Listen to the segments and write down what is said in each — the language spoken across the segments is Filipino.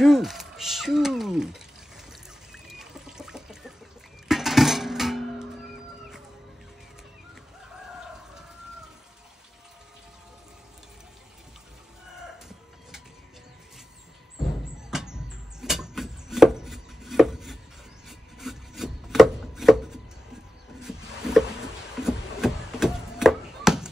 Shoo! Shoo!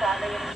Sana yung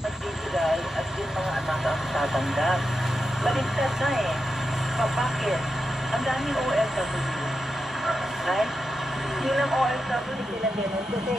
magbibigay at yung mga anak ang tatanggap. Baligtad na eh. Pa- Bakit? Ang daming OFW. Right? Yun ang OFW sila ganun. Kasi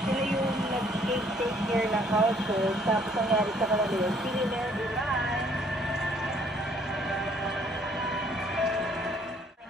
sila yung nag-take take care ng household. Tapos nangyari sa kanila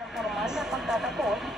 ng formal na pagtatapos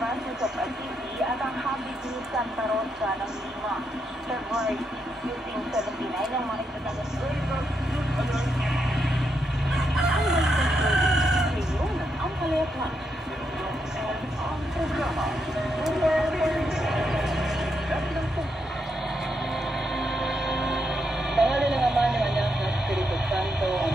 ng 500 branches of activity at ang habit ni Santa Rosa ng Lima. February using 79 ng mga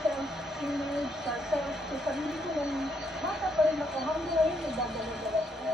ano, self-image, sa self, sa sarili ko nung bata pa rin ako, hanggang ngayon nagdadala-dala ko.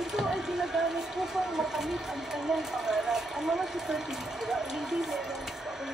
Ito ay ginagamit ko pang makamit ang kanyang pangarap. Ang mga superpintura ay hindi meron sa ulo.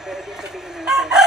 Pero din sabihin na natin,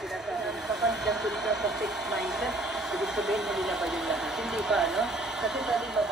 sinasabi kapag dyan ka sa fixed mindset, ibig sabihin hindi na ba yun lahat? Hindi pa, no? Kasi pwede mabago.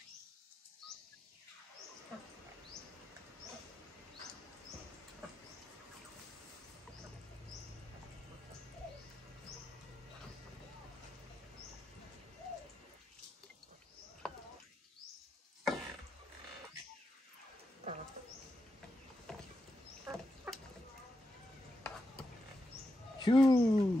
Shoo!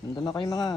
Nandun na kayo mga.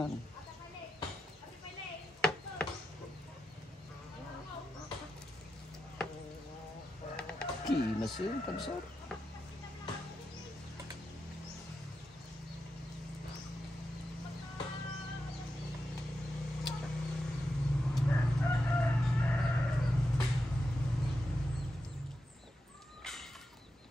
Kinas yun, kabsat.